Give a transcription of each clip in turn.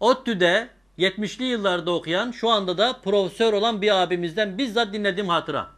ODTÜ'de 70'li yıllarda okuyan, şu anda da profesör olan bir abimizden bizzat dinlediğim hatıra.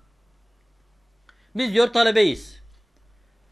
Biz diyor talebeyiz.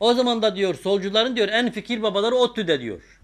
O zaman da diyor solcuların diyor en fikir babaları ODTÜ'de diyor.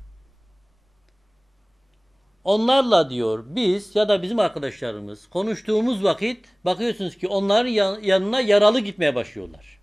Onlarla diyor biz ya da bizim arkadaşlarımız konuştuğumuz vakit bakıyorsunuz ki onların yanına yaralı gitmeye başlıyorlar.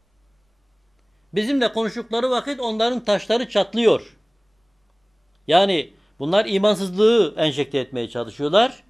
Bizimle konuştukları vakit onların taşları çatlıyor. Yani bunlar imansızlığı enjekte etmeye çalışıyorlar.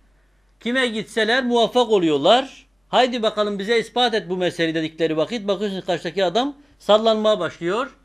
Kime gitseler muvaffak oluyorlar. Haydi bakalım bize ispat et bu meseleyi dedikleri vakit bakıyorsunuz karşıdaki adam sallanmaya başlıyor.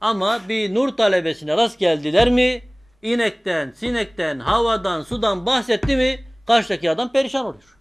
Ama bir nur talebesine rast geldiler mi inekten, sinekten, havadan, sudan bahsetti mi karşıdaki adam perişan olur.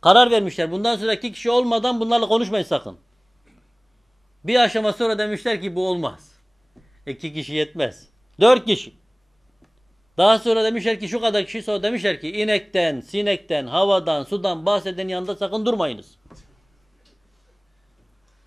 Karar vermişler. Bundan sonra iki kişi olmadan bunlarla konuşmayın sakın. Bir aşama sonra demişler ki bu olmaz. İki kişi yetmez. Dört kişi. Daha sonra demişler ki şu kadar kişi sonra demişler ki inekten, sinekten, havadan, sudan bahseden yanında sakın durmayınız.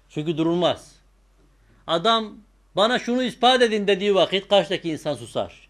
Çünkü durulmaz. Adam bana şunu ispat edin dediği vakit karşıdaki insan susar.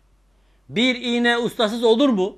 Bir iğne ustasız olur mu?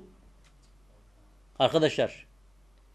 Arkadaşlar,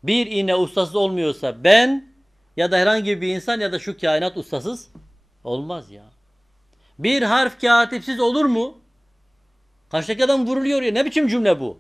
bir iğne ustasız olmuyorsa ben ya da herhangi bir insan ya da şu kainat ustasız olmaz ya. Bir harf katipsiz olur mu? Karşıdaki adam vuruluyor ya. Ne biçim cümle bu?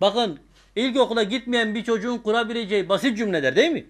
Bakın ilkokula gitmeyen bir çocuğun kurabileceği basit cümleler değil mi?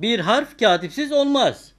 Bir harf katipsiz olmaz.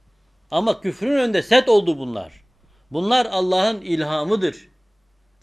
Ama küfrün önünde set oldu bunlar. Bunlar Allah'ın ilhamıdır.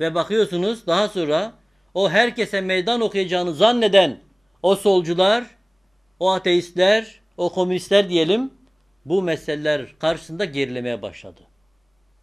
Ve bakıyorsunuz daha sonra o herkese meydan okuyacağını zanneden o solcular, o ateistler, o komünistler diyelim bu meseleler karşısında gerilemeye başladı.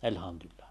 Elhamdülillah.